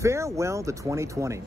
Farewell to 2020.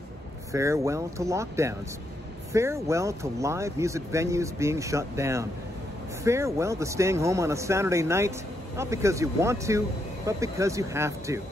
Farewell to lockdowns. Farewell to live music venues being shut down. Farewell to staying home on a Saturday night, not because you want to, but because you have to.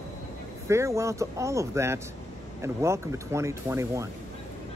Farewell to all of that, and welcome to 2021.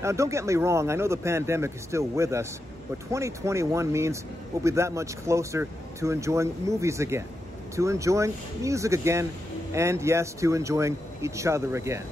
Now, don't get me wrong, I know the pandemic is still with us, but 2021 means we'll be that much closer to enjoying movies again, to enjoying music again, and yes, to enjoying each other again.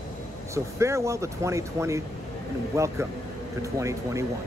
So farewell to 2020 and welcome to 2021.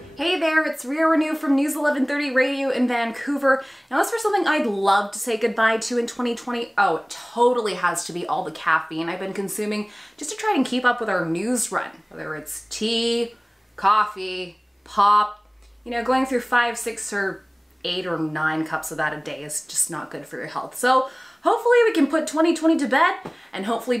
Hey there, it's Ria Renouf from News 1130 Radio in Vancouver. Now as for something I'd love to say goodbye to in 2020, oh, it totally has to be all the caffeine I've been consuming just to try and keep up with our news run. Whether it's tea, coffee, pop, you know, going through five, six, or eight or nine cups of that a day is just not good for your health. So hopefully we can put 2020 to bed and hopefully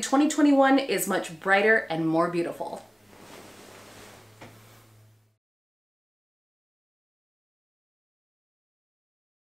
2021 is much brighter and more beautiful.